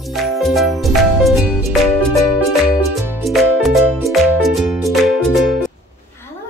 Hello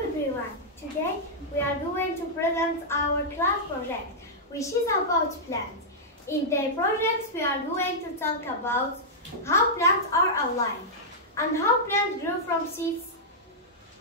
everyone. Today we are going to present our class project, which is about plants. In the project, we are going to talk about how plants are alive and how plants grow from seeds.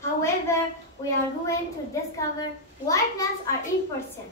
However, we are going to discover why plants are important.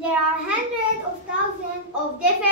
There are hundreds of thousands of different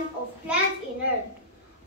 kinds of plants in Earth.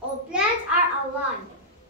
All plants are alive.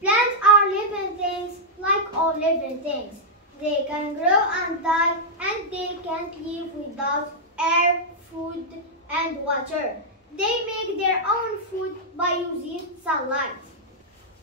Plants are living things like all living things. They can grow and die and they can't live without air, food and water. They make their own food by using sunlight.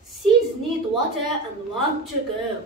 Seeds need water and want to grow.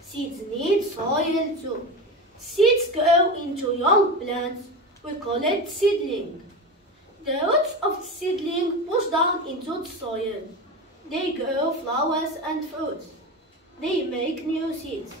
Seeds need soil too. Seeds grow into young plants. We call it seedling. The roots of the seedling push down into the soil. They grow flowers and fruits. They make new seeds.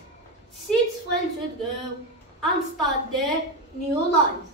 Seeds will grow and start their new lives.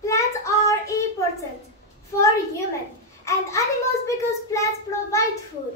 Plants are important for humans and animals because plants provide food,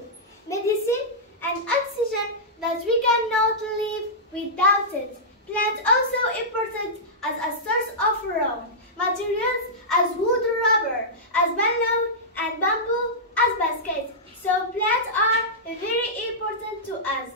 medicine, and oxygen that we cannot live without it. Plants also important as a source of raw materials as wood, rubber, as bamboo, and bamboo as baskets. So plants are very important to us.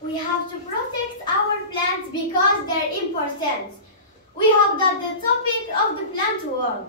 We have to protect our plants because they're important. We hope that the topic of the plant work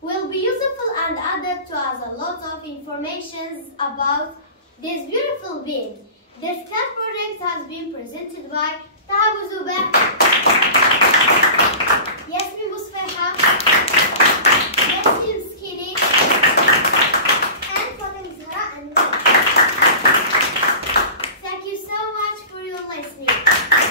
will be useful and added to us a lot of information about this beautiful being. This class project has been presented by Tabu Zuba.